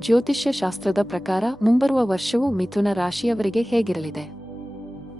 ಜ್ಯೋತಿಷ್ಯ ಶಾಸ್ತ್ರದ ಪ್ರಕಾರ ಮುಂಬರುವ ವರ್ಷವು ಮಿಥುನ ರಾಶಿಯವರಿಗೆ ಹೇಗಿರಲಿದೆ?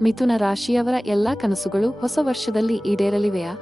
ಮಿಥುನ ರಾಶಿಯವರ ಎಲ್ಲಾ ಕನಸುಗಳು ಹೊಸ ವರ್ಷದಲ್ಲಿ ಈಡೇರಲಿವೆಯಾ?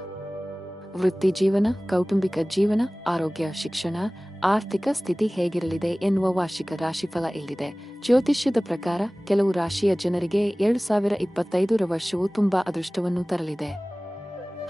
ವೃತ್ತಿ ಜೀವನ, ಕೌಟುಂಬಿಕ ಜೀವನ, ಆರೋಗ್ಯ, ಶಿಕ್ಷಣ, ಆರ್ಥಿಕ ಸ್ಥಿತಿ ಹೇಗಿರಲಿದೆ ಎನ್ನುವ ವಾರ್ಷಿಕ ರಾಶಿಫಲ ಇಲ್ಲಿದೆ. ಜ್ಯೋತಿಷ್ಯದ ಪ್ರಕಾರ ಕೆಲವು ರಾಶಿಯ ಜನರಿಗೆ ಎರಡು ಸಾವಿರ ಇಪ್ಪತ್ತೈದರ ವರ್ಷವು ತುಂಬಾ ಅದೃಷ್ಟವನ್ನು ತರಲಿದೆ.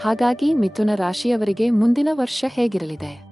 ಹಾಗಾಗಿ ಮಿಥುನ ರಾಶಿಯವರಿಗೆ ಮುಂದಿನ ವರ್ಷ ಹೇಗಿರಲಿದೆ?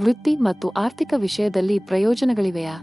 ವೃತ್ತಿ ಮತ್ತು ಆರ್ಥಿಕ ವಿಷಯದಲ್ಲಿ ಪ್ರಯೋಜನಗಳಿವೆಯಾ?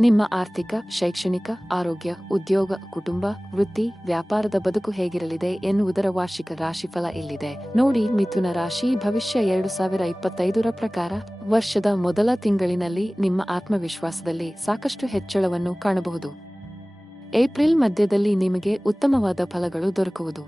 ನಿಮ್ಮ ಆರ್ಥಿಕ, ಶೈಕ್ಷಣಿಕ, ಆರೋಗ್ಯ, ಉದ್ಯೋಗ, ಕುಟುಂಬ, ವೃತ್ತಿ, ವ್ಯಾಪಾರದ ಬದುಕು ಹೇಗಿರಲಿದೆ ಎನ್ನುವುದರ ವಾರ್ಷಿಕ ರಾಶಿಫಲ ಇಲ್ಲಿದೆ ನೋಡಿ ಮಿಥುನ ರಾಶಿ ಭವಿಷ್ಯ ಎರಡು ಸಾವಿರ ಇಪ್ಪತ್ತೈದರ ಪ್ರಕಾರ, ವರ್ಷದ ಮೊದಲ ತಿಂಗಳಿನಲ್ಲಿ ನಿಮ್ಮ ಆತ್ಮವಿಶ್ವಾಸದಲ್ಲಿ ಸಾಕಷ್ಟು ಹೆಚ್ಚಳವನ್ನು ಕಾಣಬಹುದು. ಏಪ್ರಿಲ್ ಮಧ್ಯದಲ್ಲಿ ನಿಮಗೆ ಉತ್ತಮವಾದ ಫಲಗಳು ದೊರಕುವುದು.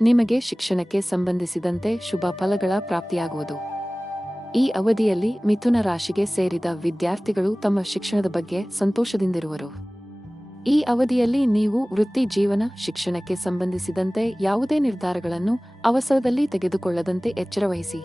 ನಿಮಗೆ ಶಿಕ್ಷಣಕ್ಕೆ ಸಂಬಂಧಿಸಿದಂತೆ ಶುಭ ಫಲಗಳ ಪ್ರಾಪ್ತಿಯಾಗುವುದು. ಈ ಅವಧಿಯಲ್ಲಿ ಮಿಥುನ ರಾಶಿಗೆ ಸೇರಿದ ವಿದ್ಯಾರ್ಥಿಗಳು ತಮ್ಮ ಶಿಕ್ಷಣದ ಬಗ್ಗೆ ಸಂತೋಷದಿಂದಿರುವರು. ಈ ಅವಧಿಯಲ್ಲಿ ನೀವು ವೃತ್ತಿ ಜೀವನ, ಶಿಕ್ಷಣಕ್ಕೆ ಸಂಬಂಧಿಸಿದಂತೆ ಯಾವುದೇ ನಿರ್ಧಾರಗಳನ್ನು ಅವಸರದಲ್ಲಿ ತೆಗೆದುಕೊಳ್ಳದಂತೆ ಎಚ್ಚರವಹಿಸಿ.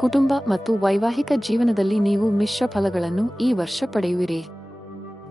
ಕುಟುಂಬ ಮತ್ತು ವೈವಾಹಿಕ ಜೀವನದಲ್ಲಿ ನೀವು ಮಿಶ್ರ ಫಲಗಳನ್ನು ಈ ವರ್ಷ ಪಡೆಯುವಿರಿ.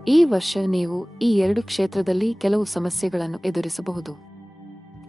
ಈ ವರ್ಷ ನೀವು ಈ ಎರಡು ಕ್ಷೇತ್ರದಲ್ಲಿ ಕೆಲವು ಸಮಸ್ಯೆಗಳನ್ನು ಎದುರಿಸಬಹುದು.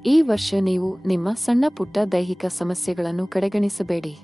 ಈ ವರ್ಷ ನೀವು ನಿಮ್ಮ ಸಣ್ಣ ಪುಟ್ಟ ದೈಹಿಕ ಸಮಸ್ಯೆಗಳನ್ನು ಕಡೆಗಣಿಸಬೇಡಿ.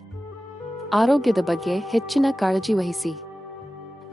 ಆರೋಗ್ಯದ ಬಗ್ಗೆ ಹೆಚ್ಚಿನ ಕಾಳಜಿ ವಹಿಸಿ.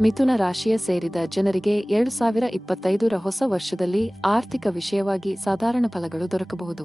ಮಿಥುನ ರಾಶಿಯ ಸೇರಿದ ಜನರಿಗೆ ಎರಡು ಸಾವಿರ ಇಪ್ಪತ್ತೈದರ ಹೊಸ ವರ್ಷದಲ್ಲಿ ಆರ್ಥಿಕ ವಿಷಯವಾಗಿ ಸಾಧಾರಣ ಫಲಗಳು ದೊರಕಬಹುದು.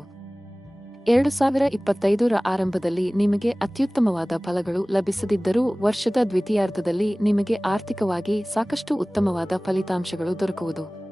ಎರಡು ಸಾವಿರ ಇಪ್ಪತ್ತೈದರ ಆರಂಭದಲ್ಲಿ ನಿಮಗೆ ಅತ್ಯುತ್ತಮವಾದ ಫಲಗಳು ಲಭಿಸದಿದ್ದರೂ ವರ್ಷದ ದ್ವಿತೀಯಾರ್ಧದಲ್ಲಿ ನಿಮಗೆ ಆರ್ಥಿಕವಾಗಿ ಸಾಕಷ್ಟು ಉತ್ತಮವಾದ ಫಲಿತಾಂಶಗಳು ದೊರಕುವುದು.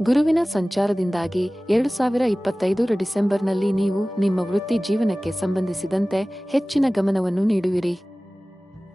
ಗುರುವಿನ ಸಂಚಾರದಿಂದಾಗಿ ಎರಡು ಸಾವಿರ ಇಪ್ಪತ್ತೈದರ ಡಿಸೆಂಬರ್ನಲ್ಲಿ ನೀವು ನಿಮ್ಮ ವೃತ್ತಿ ಜೀವನಕ್ಕೆ ಸಂಬಂಧಿಸಿದಂತೆ ಹೆಚ್ಚಿನ ಗಮನವನ್ನು ನೀಡುವಿರಿ.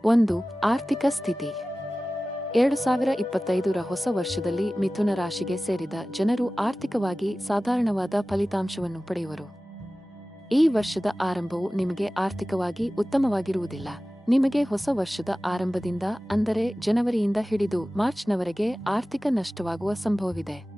ಒಂದು, ಆರ್ಥಿಕ ಸ್ಥಿತಿ. ಎರಡು ಸಾವಿರ ಇಪ್ಪತ್ತೈದರ ಹೊಸ ವರ್ಷದಲ್ಲಿ ಮಿಥುನ ರಾಶಿಗೆ ಸೇರಿದ ಜನರು ಆರ್ಥಿಕವಾಗಿ ಸಾಧಾರಣವಾದ ಫಲಿತಾಂಶವನ್ನು ಪಡೆಯುವರು. ಈ ವರ್ಷದ ಆರಂಭವು ನಿಮಗೆ ಆರ್ಥಿಕವಾಗಿ ಉತ್ತಮವಾಗಿರುವುದಿಲ್ಲ. ನಿಮಗೆ ಹೊಸ ವರ್ಷದ ಆರಂಭದಿಂದ ಅಂದರೆ ಜನವರಿಯಿಂದ ಹಿಡಿದು ಮಾರ್ಚ್ನವರೆಗೆ ಆರ್ಥಿಕ ನಷ್ಟವಾಗುವ ಸಂಭವವಿದೆ.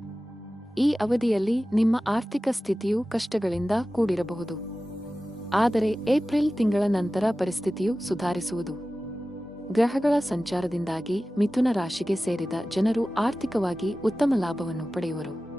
ಈ ಅವಧಿಯಲ್ಲಿ ನಿಮ್ಮ ಆರ್ಥಿಕ ಸ್ಥಿತಿಯು ಕಷ್ಟಗಳಿಂದ ಕೂಡಿರಬಹುದು. ಆದರೆ ಏಪ್ರಿಲ್ ತಿಂಗಳ ನಂತರ ಪರಿಸ್ಥಿತಿಯು ಸುಧಾರಿಸುವುದು. ಗ್ರಹಗಳ ಸಂಚಾರದಿಂದಾಗಿ ಮಿಥುನ ರಾಶಿಗೆ ಸೇರಿದ ಜನರು ಆರ್ಥಿಕವಾಗಿ ಉತ್ತಮ ಲಾಭವನ್ನು ಪಡೆಯುವರು.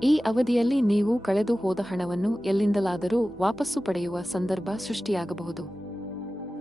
ಈ ಅವಧಿಯಲ್ಲಿ ನೀವು ಕಳೆದು ಹೋದ ಹಣವನ್ನು ಎಲ್ಲಿಂದಲಾದರೂ ವಾಪಸ್ಸು ಪಡೆಯುವ ಸಂದರ್ಭ ಸೃಷ್ಟಿಯಾಗಬಹುದು.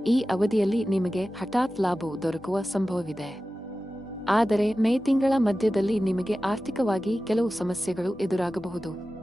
ಈ ಅವಧಿಯಲ್ಲಿ ನಿಮಗೆ ಹಠಾತ್ ಲಾಭವು ದೊರಕುವ ಸಂಭವವಿದೆ. ಆದರೆ ಮೇ ತಿಂಗಳ ಮಧ್ಯದಲ್ಲಿ ನಿಮಗೆ ಆರ್ಥಿಕವಾಗಿ ಕೆಲವು ಸಮಸ್ಯೆಗಳು ಎದುರಾಗಬಹುದು.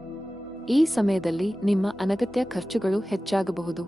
ಈ ಸಮಯದಲ್ಲಿ ನಿಮ್ಮ ಅನಗತ್ಯ ಖರ್ಚುಗಳು ಹೆಚ್ಚಾಗಬಹುದು.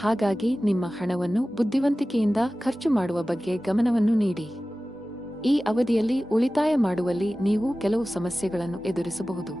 ಹಾಗಾಗಿ ನಿಮ್ಮ ಹಣವನ್ನು ಬುದ್ಧಿವಂತಿಕೆಯಿಂದ ಖರ್ಚು ಮಾಡುವ ಬಗ್ಗೆ ಗಮನವನ್ನು ನೀಡಿ. ಈ ಅವಧಿಯಲ್ಲಿ ಉಳಿತಾಯ ಮಾಡುವಲ್ಲಿ ನೀವು ಕೆಲವು ಸಮಸ್ಯೆಗಳನ್ನು ಎದುರಿಸಬಹುದು.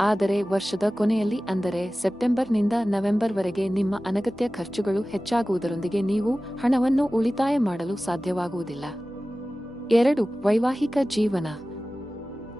ಆದರೆ ವರ್ಷದ ಕೊನೆಯಲ್ಲಿ ಅಂದರೆ ಸೆಪ್ಟೆಂಬರ್ನಿಂದ ನವೆಂಬರ್ವರೆಗೆ ನಿಮ್ಮ ಅನಗತ್ಯ ಖರ್ಚುಗಳು ಹೆಚ್ಚಾಗುವುದರೊಂದಿಗೆ ನೀವು ಹಣವನ್ನು ಉಳಿತಾಯ ಮಾಡಲು ಸಾಧ್ಯವಾಗುವುದಿಲ್ಲ. ಎರಡು, ವೈವಾಹಿಕ ಜೀವನ.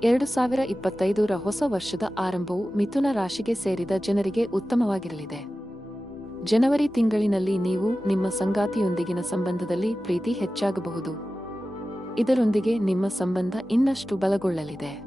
ಎರಡು ಸಾವಿರ ಇಪ್ಪತ್ತೈದರ ಹೊಸ ವರ್ಷದ ಆರಂಭವು ಮಿಥುನ ರಾಶಿಗೆ ಸೇರಿದ ಜನರಿಗೆ ಉತ್ತಮವಾಗಿರಲಿದೆ. ಜನವರಿ ತಿಂಗಳಿನಲ್ಲಿ ನೀವು ನಿಮ್ಮ ಸಂಗಾತಿಯೊಂದಿಗಿನ ಸಂಬಂಧದಲ್ಲಿ ಪ್ರೀತಿ ಹೆಚ್ಚಾಗಬಹುದು. ಇದರೊಂದಿಗೆ ನಿಮ್ಮ ಸಂಬಂಧ ಇನ್ನಷ್ಟು ಬಲಗೊಳ್ಳಲಿದೆ.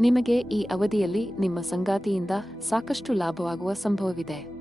ನಿಮಗೆ ಈ ಅವಧಿಯಲ್ಲಿ ನಿಮ್ಮ ಸಂಗಾತಿಯಿಂದ ಸಾಕಷ್ಟು ಲಾಭವಾಗುವ ಸಂಭವವಿದೆ.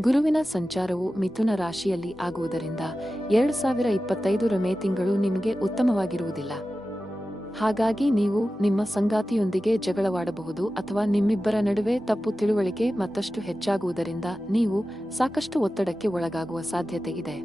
ಗುರುವಿನ ಸಂಚಾರವು ಮಿಥುನ ರಾಶಿಯಲ್ಲಿ ಆಗುವುದರಿಂದ ಎರಡು ಸಾವಿರ ಇಪ್ಪತ್ತೈದರ ಮೇ ತಿಂಗಳು ನಿಮಗೆ ಉತ್ತಮವಾಗಿರುವುದಿಲ್ಲ. ಹಾಗಾಗಿ ನೀವು ನಿಮ್ಮ ಸಂಗಾತಿಯೊಂದಿಗೆ ಜಗಳವಾಡಬಹುದು ಅಥವಾ ನಿಮ್ಮಿಬ್ಬರ ನಡುವೆ ತಪ್ಪು ತಿಳುವಳಿಕೆ ಮತ್ತಷ್ಟು ಹೆಚ್ಚಾಗುವುದರಿಂದ ನೀವು ಸಾಕಷ್ಟು ಒತ್ತಡಕ್ಕೆ ಒಳಗಾಗುವ ಸಾಧ್ಯತೆ ಇದೆ.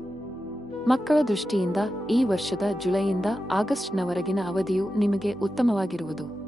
ಮಕ್ಕಳ ದೃಷ್ಟಿಯಿಂದ ಈ ವರ್ಷದ ಜುಲೈಯಿಂದ ಆಗಸ್ಟ್ನವರೆಗಿನ ಅವಧಿಯು ನಿಮಗೆ ಉತ್ತಮವಾಗಿರುವುದು.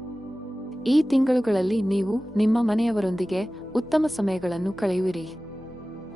ಈ ತಿಂಗಳುಗಳಲ್ಲಿ ನೀವು ನಿಮ್ಮ ಮನೆಯವರೊಂದಿಗೆ ಉತ್ತಮ ಸಮಯಗಳನ್ನು ಕಳೆಯುವಿರಿ.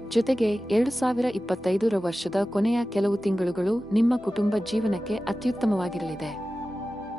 ಜೊತೆಗೆ ಎರಡು ಸಾವಿರ ಇಪ್ಪತ್ತೈದರ ವರ್ಷದ ಕೊನೆಯ ಕೆಲವು ತಿಂಗಳುಗಳು ನಿಮ್ಮ ಕುಟುಂಬ ಜೀವನಕ್ಕೆ ಅತ್ಯುತ್ತಮವಾಗಿರಲಿದೆ.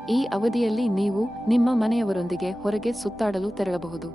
ಈ ಅವಧಿಯಲ್ಲಿ ನೀವು ನಿಮ್ಮ ಮನೆಯವರೊಂದಿಗೆ ಹೊರಗೆ ಸುತ್ತಾಡಲು ತೆರಳಬಹುದು.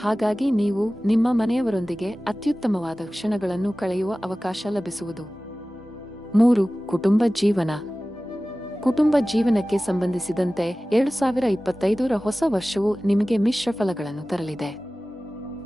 ಹಾಗಾಗಿ ನೀವು ನಿಮ್ಮ ಮನೆಯವರೊಂದಿಗೆ ಅತ್ಯುತ್ತಮವಾದ ಕ್ಷಣಗಳನ್ನು ಕಳೆಯುವ ಅವಕಾಶ ಲಭಿಸುವುದು. ಮೂರು, ಕುಟುಂಬ ಜೀವನ. ಕುಟುಂಬ ಜೀವನಕ್ಕೆ ಸಂಬಂಧಿಸಿದಂತೆ ಎರಡು ಸಾವಿರ ಇಪ್ಪತ್ತೈದರ ಹೊಸ ವರ್ಷವು ನಿಮಗೆ ಮಿಶ್ರ ಫಲಗಳನ್ನು ತರಲಿದೆ.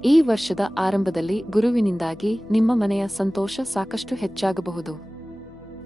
ಈ ವರ್ಷದ ಆರಂಭದಲ್ಲಿ ಗುರುವಿನಿಂದಾಗಿ ನಿಮ್ಮ ಮನೆಯ ಸಂತೋಷ ಸಾಕಷ್ಟು ಹೆಚ್ಚಾಗಬಹುದು.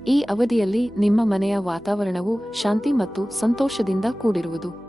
ಈ ಅವಧಿಯಲ್ಲಿ ನಿಮ್ಮ ಮನೆಯ ವಾತಾವರಣವು ಶಾಂತಿ ಮತ್ತು ಸಂತೋಷದಿಂದ ಕೂಡಿರುವುದು.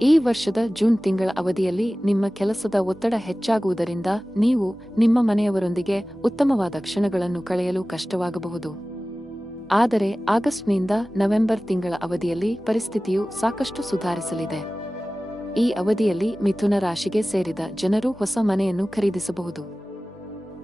ಈ ವರ್ಷದ ಜೂನ್ ತಿಂಗಳ ಅವಧಿಯಲ್ಲಿ ನಿಮ್ಮ ಕೆಲಸದ ಒತ್ತಡ ಹೆಚ್ಚಾಗುವುದರಿಂದ ನೀವು ನಿಮ್ಮ ಮನೆಯವರೊಂದಿಗೆ ಉತ್ತಮವಾದ ಕ್ಷಣಗಳನ್ನು ಕಳೆಯಲು ಕಷ್ಟವಾಗಬಹುದು. ಆದರೆ ಆಗಸ್ಟ್ನಿಂದ ನವೆಂಬರ್ ತಿಂಗಳ ಅವಧಿಯಲ್ಲಿ ಪರಿಸ್ಥಿತಿಯು ಸಾಕಷ್ಟು ಸುಧಾರಿಸಲಿದೆ. ಈ ಅವಧಿಯಲ್ಲಿ ಮಿಥುನ ರಾಶಿಗೆ ಸೇರಿದ ಜನರು ಹೊಸ ಮನೆಯನ್ನು ಖರೀದಿಸಬಹುದು.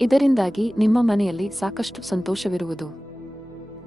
ಇದರಿಂದಾಗಿ ನಿಮ್ಮ ಮನೆಯಲ್ಲಿ ಸಾಕಷ್ಟು ಸಂತೋಷವಿರುವುದು.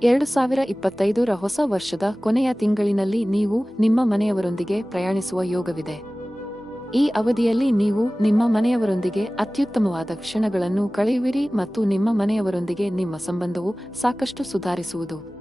ಎರಡು ಸಾವಿರ ಇಪ್ಪತ್ತೈದರ ಹೊಸ ವರ್ಷದ ಕೊನೆಯ ತಿಂಗಳಿನಲ್ಲಿ ನೀವು ನಿಮ್ಮ ಮನೆಯವರೊಂದಿಗೆ ಪ್ರಯಾಣಿಸುವ ಯೋಗವಿದೆ. ಈ ಅವಧಿಯಲ್ಲಿ ನೀವು ನಿಮ್ಮ ಮನೆಯವರೊಂದಿಗೆ ಅತ್ಯುತ್ತಮವಾದ ಕ್ಷಣಗಳನ್ನು ಕಳೆಯುವಿರಿ ಮತ್ತು ನಿಮ್ಮ ಮನೆಯವರೊಂದಿಗೆ ನಿಮ್ಮ ಸಂಬಂಧವು ಸಾಕಷ್ಟು ಸುಧಾರಿಸುವುದು.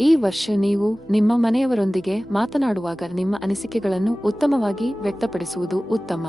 ಈ ವರ್ಷ ನೀವು ನಿಮ್ಮ ಮನೆಯವರೊಂದಿಗೆ ಮಾತನಾಡುವಾಗ ನಿಮ್ಮ ಅನಿಸಿಕೆಗಳನ್ನು ಉತ್ತಮವಾಗಿ ವ್ಯಕ್ತಪಡಿಸುವುದು ಉತ್ತಮ.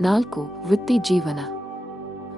ನಾಲ್ಕು, ವೃತ್ತಿ ಜೀವನ.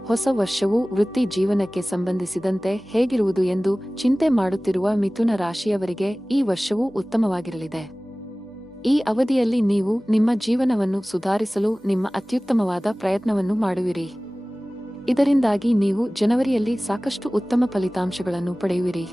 ಹೊಸ ವರ್ಷವು ವೃತ್ತಿ ಜೀವನಕ್ಕೆ ಸಂಬಂಧಿಸಿದಂತೆ ಹೇಗಿರುವುದು ಎಂದು ಚಿಂತೆ ಮಾಡುತ್ತಿರುವ ಮಿಥುನ ರಾಶಿಯವರಿಗೆ ಈ ವರ್ಷವೂ ಉತ್ತಮವಾಗಿರಲಿದೆ. ಈ ಅವಧಿಯಲ್ಲಿ ನೀವು ನಿಮ್ಮ ಜೀವನವನ್ನು ಸುಧಾರಿಸಲು ನಿಮ್ಮ ಅತ್ಯುತ್ತಮವಾದ ಪ್ರಯತ್ನವನ್ನು ಮಾಡುವಿರಿ. ಇದರಿಂದಾಗಿ ನೀವು ಜನವರಿಯಲ್ಲಿ ಸಾಕಷ್ಟು ಉತ್ತಮ ಫಲಿತಾಂಶಗಳನ್ನು ಪಡೆಯುವಿರಿ.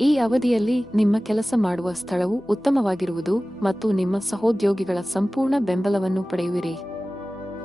ಈ ಅವಧಿಯಲ್ಲಿ ನಿಮ್ಮ ಕೆಲಸ ಮಾಡುವ ಸ್ಥಳವು ಉತ್ತಮವಾಗಿರುವುದು ಮತ್ತು ನಿಮ್ಮ ಸಹೋದ್ಯೋಗಿಗಳ ಸಂಪೂರ್ಣ ಬೆಂಬಲವನ್ನು ಪಡೆಯುವಿರಿ.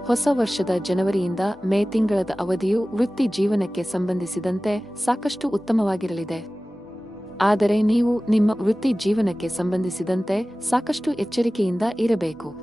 ಹೊಸ ವರ್ಷದ ಜನವರಿಯಿಂದ ಮೇ ತಿಂಗಳದ ಅವಧಿಯು ವೃತ್ತಿ ಜೀವನಕ್ಕೆ ಸಂಬಂಧಿಸಿದಂತೆ ಸಾಕಷ್ಟು ಉತ್ತಮವಾಗಿರಲಿದೆ. ಆದರೆ ನೀವು ನಿಮ್ಮ ವೃತ್ತಿ ಜೀವನಕ್ಕೆ ಸಂಬಂಧಿಸಿದಂತೆ ಸಾಕಷ್ಟು ಎಚ್ಚರಿಕೆಯಿಂದ ಇರಬೇಕು.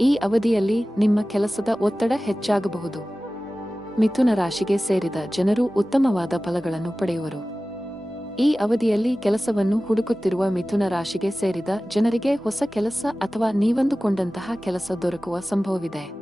ಈ ಅವಧಿಯಲ್ಲಿ ನಿಮ್ಮ ಕೆಲಸದ ಒತ್ತಡ ಹೆಚ್ಚಾಗಬಹುದು. ಮಿಥುನ ರಾಶಿಗೆ ಸೇರಿದ ಜನರು ಉತ್ತಮವಾದ ಫಲಗಳನ್ನು ಪಡೆಯುವರು. ಈ ಅವಧಿಯಲ್ಲಿ ಕೆಲಸವನ್ನು ಹುಡುಕುತ್ತಿರುವ ಮಿಥುನ ರಾಶಿಗೆ ಸೇರಿದ ಜನರಿಗೆ ಹೊಸ ಕೆಲಸ ಅಥವಾ ನೀವಂದುಕೊಂಡಂತಹ ಕೆಲಸ ದೊರಕುವ ಸಂಭವವಿದೆ.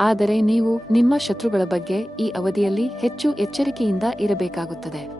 ಆದರೆ ನೀವು ನಿಮ್ಮ ಶತ್ರುಗಳ ಬಗ್ಗೆ ಈ ಅವಧಿಯಲ್ಲಿ ಹೆಚ್ಚು ಎಚ್ಚರಿಕೆಯಿಂದ ಇರಬೇಕಾಗುತ್ತದೆ.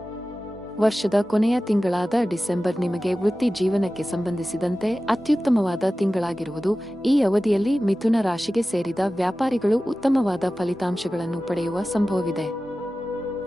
ವರ್ಷದ ಕೊನೆಯ ತಿಂಗಳಾದ ಡಿಸೆಂಬರ್ ನಿಮಗೆ ವೃತ್ತಿ ಜೀವನಕ್ಕೆ ಸಂಬಂಧಿಸಿದಂತೆ ಅತ್ಯುತ್ತಮವಾದ ತಿಂಗಳಾಗಿರುವುದು. ಈ ಅವಧಿಯಲ್ಲಿ ಮಿಥುನ ರಾಶಿಗೆ ಸೇರಿದ ವ್ಯಾಪಾರಿಗಳು ಉತ್ತಮವಾದ ಫಲಿತಾಂಶಗಳನ್ನು ಪಡೆಯುವ ಸಂಭವವಿದೆ.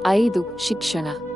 ಐದು, ಶಿಕ್ಷಣ.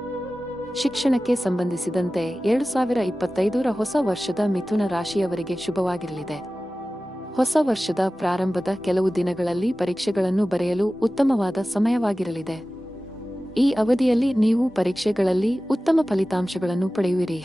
ಶಿಕ್ಷಣಕ್ಕೆ ಸಂಬಂಧಿಸಿದಂತೆ ಎರಡು ಸಾವಿರ ಇಪ್ಪತ್ತೈದರ ಹೊಸ ವರ್ಷದ ಮಿಥುನ ರಾಶಿಯವರಿಗೆ ಶುಭವಾಗಿರಲಿದೆ. ಹೊಸ ವರ್ಷದ ಪ್ರಾರಂಭದ ಕೆಲವು ದಿನಗಳಲ್ಲಿ ಪರೀಕ್ಷೆಗಳನ್ನು ಬರೆಯಲು ಉತ್ತಮವಾದ ಸಮಯವಾಗಿರಲಿದೆ. ಈ ಅವಧಿಯಲ್ಲಿ ನೀವು ಪರೀಕ್ಷೆಗಳಲ್ಲಿ ಉತ್ತಮ ಫಲಿತಾಂಶಗಳನ್ನು ಪಡೆಯುವಿರಿ.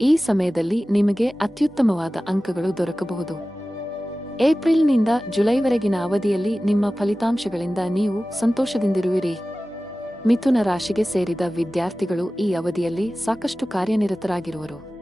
ಈ ಸಮಯದಲ್ಲಿ ನಿಮಗೆ ಅತ್ಯುತ್ತಮವಾದ ಅಂಕಗಳು ದೊರಕಬಹುದು. ಏಪ್ರಿಲ್ನಿಂದ ಜುಲೈವರೆಗಿನ ಅವಧಿಯಲ್ಲಿ ನಿಮ್ಮ ಫಲಿತಾಂಶಗಳಿಂದ ನೀವು ಸಂತೋಷದಿಂದಿರುವಿರಿ. ಮಿಥುನ ರಾಶಿಗೆ ಸೇರಿದ ವಿದ್ಯಾರ್ಥಿಗಳು ಈ ಅವಧಿಯಲ್ಲಿ ಸಾಕಷ್ಟು ಕಾರ್ಯನಿರತರಾಗಿರುವರು.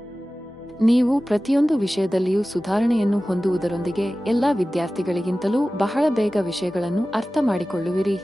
ನೀವು ಪ್ರತಿಯೊಂದು ವಿಷಯದಲ್ಲಿಯೂ ಸುಧಾರಣೆಯನ್ನು ಹೊಂದುವುದರೊಂದಿಗೆ ಎಲ್ಲಾ ವಿದ್ಯಾರ್ಥಿಗಳಿಗಿಂತಲೂ ಬಹಳ ಬೇಗ ವಿಷಯಗಳನ್ನು ಅರ್ಥ ಮಾಡಿಕೊಳ್ಳುವಿರಿ.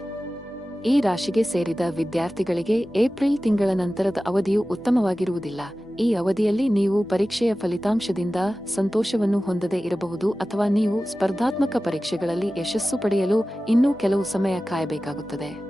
ಈ ರಾಶಿಗೆ ಸೇರಿದ ವಿದ್ಯಾರ್ಥಿಗಳಿಗೆ ಏಪ್ರಿಲ್ ತಿಂಗಳ ನಂತರದ ಅವಧಿಯು ಉತ್ತಮವಾಗಿರುವುದಿಲ್ಲ. ಈ ಅವಧಿಯಲ್ಲಿ ನೀವು ಪರೀಕ್ಷೆಯ ಫಲಿತಾಂಶದಿಂದ ಸಂತೋಷವನ್ನು ಹೊಂದದೇ ಇರಬಹುದು ಅಥವಾ ನೀವು ಸ್ಪರ್ಧಾತ್ಮಕ ಪರೀಕ್ಷೆಗಳಲ್ಲಿ ಯಶಸ್ಸು ಪಡೆಯಲು ಇನ್ನೂ ಕೆಲವು ಸಮಯ ಕಾಯಬೇಕಾಗುತ್ತದೆ.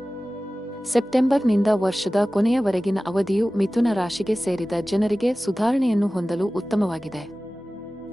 ಸೆಪ್ಟೆಂಬರ್ನಿಂದ ವರ್ಷದ ಕೊನೆಯವರೆಗಿನ ಅವಧಿಯು ಮಿಥುನ ರಾಶಿಗೆ ಸೇರಿದ ಜನರಿಗೆ ಸುಧಾರಣೆಯನ್ನು ಹೊಂದಲು ಉತ್ತಮವಾಗಿದೆ.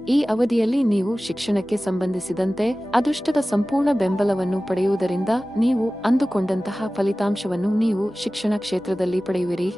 ಈ ಅವಧಿಯಲ್ಲಿ ನೀವು ಶಿಕ್ಷಣಕ್ಕೆ ಸಂಬಂಧಿಸಿದಂತೆ ಅದೃಷ್ಟದ ಸಂಪೂರ್ಣ ಬೆಂಬಲವನ್ನು ಪಡೆಯುವುದರಿಂದ ನೀವು ಅಂದುಕೊಂಡಂತಹ ಫಲಿತಾಂಶವನ್ನು ನೀವು ಶಿಕ್ಷಣ ಕ್ಷೇತ್ರದಲ್ಲಿ ಪಡೆಯುವಿರಿ.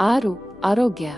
ಆರು, ಆರೋಗ್ಯ.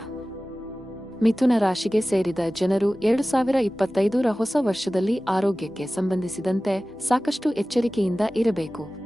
ಮಿಥುನ ರಾಶಿಗೆ ಸೇರಿದ ಜನರು ಎರಡು ಸಾವಿರ ಇಪ್ಪತ್ತೈದರ ಹೊಸ ವರ್ಷದಲ್ಲಿ ಆರೋಗ್ಯಕ್ಕೆ ಸಂಬಂಧಿಸಿದಂತೆ ಸಾಕಷ್ಟು ಎಚ್ಚರಿಕೆಯಿಂದ ಇರಬೇಕು.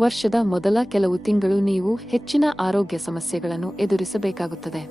ವರ್ಷದ ಮೊದಲ ಕೆಲವು ತಿಂಗಳು ನೀವು ಹೆಚ್ಚಿನ ಆರೋಗ್ಯ ಸಮಸ್ಯೆಗಳನ್ನು ಎದುರಿಸಬೇಕಾಗುತ್ತದೆ.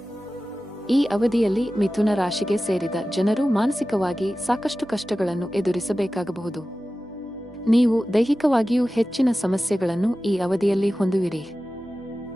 ಈ ಅವಧಿಯಲ್ಲಿ ಮಿಥುನ ರಾಶಿಗೆ ಸೇರಿದ ಜನರು ಮಾನಸಿಕವಾಗಿ ಸಾಕಷ್ಟು ಕಷ್ಟಗಳನ್ನು ಎದುರಿಸಬೇಕಾಗಬಹುದು. ನೀವು ದೈಹಿಕವಾಗಿಯೂ ಹೆಚ್ಚಿನ ಸಮಸ್ಯೆಗಳನ್ನು ಈ ಅವಧಿಯಲ್ಲಿ ಹೊಂದುವಿರಿ.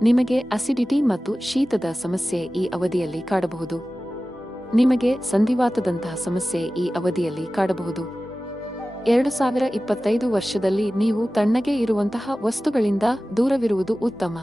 ನಿಮಗೆ ಅಸಿಡಿಟಿ ಮತ್ತು ಶೀತದ ಸಮಸ್ಯೆ ಈ ಅವಧಿಯಲ್ಲಿ ಕಾಡಬಹುದು. ನಿಮಗೆ ಸಂಧಿವಾತದಂತಹ ಸಮಸ್ಯೆ ಈ ಅವಧಿಯಲ್ಲಿ ಕಾಡಬಹುದು. ಎರಡು ಸಾವಿರ ಇಪ್ಪತ್ತೈದು ವರ್ಷದಲ್ಲಿ ನೀವು ತಣ್ಣಗೆ ಇರುವಂತಹ ವಸ್ತುಗಳಿಂದ ದೂರವಿರುವುದು ಉತ್ತಮ.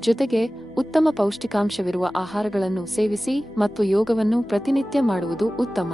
ಜೊತೆಗೆ, ಉತ್ತಮ ಪೌಷ್ಟಿಕಾಂಶವಿರುವ ಆಹಾರಗಳನ್ನು ಸೇವಿಸಿ ಮತ್ತು ಯೋಗವನ್ನು ಪ್ರತಿನಿತ್ಯ ಮಾಡುವುದು ಉತ್ತಮ.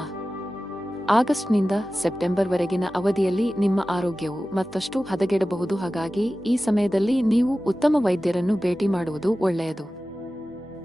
ಆಗಸ್ಟ್ನಿಂದ ಸೆಪ್ಟೆಂಬರ್ವರೆಗಿನ ಅವಧಿಯಲ್ಲಿ ನಿಮ್ಮ ಆರೋಗ್ಯವು ಮತ್ತಷ್ಟು ಹದಗೆಡಬಹುದು. ಹಾಗಾಗಿ, ಈ ಸಮಯದಲ್ಲಿ ನೀವು ಉತ್ತಮ ವೈದ್ಯರನ್ನು ಭೇಟಿ ಮಾಡುವುದು ಒಳ್ಳೆಯದು.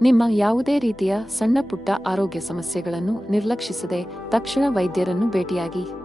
ನಿಮ್ಮ ಯಾವುದೇ ರೀತಿಯ ಸಣ್ಣ ಪುಟ್ಟ ಆರೋಗ್ಯ ಸಮಸ್ಯೆಗಳನ್ನು ನಿರ್ಲಕ್ಷಿಸದೆ ತಕ್ಷಣ ವೈದ್ಯರನ್ನು ಭೇಟಿಯಾಗಿ.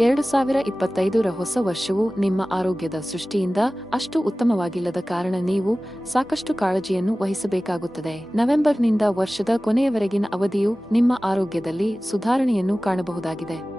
ಎರಡು ಸಾವಿರ ಇಪ್ಪತ್ತೈದರ ಹೊಸ ವರ್ಷವು ನಿಮ್ಮ ಆರೋಗ್ಯದ ಸೃಷ್ಟಿಯಿಂದ ಅಷ್ಟು ಉತ್ತಮವಾಗಿಲ್ಲದ ಕಾರಣ ನೀವು ಸಾಕಷ್ಟು ಕಾಳಜಿಯನ್ನು ವಹಿಸಬೇಕಾಗುತ್ತದೆ. ನವೆಂಬರ್ನಿಂದ ವರ್ಷದ ಕೊನೆಯವರೆಗಿನ ಅವಧಿಯು ನಿಮ್ಮ ಆರೋಗ್ಯದಲ್ಲಿ ಸುಧಾರಣೆಯನ್ನು ಕಾಣಬಹುದಾಗಿದೆ.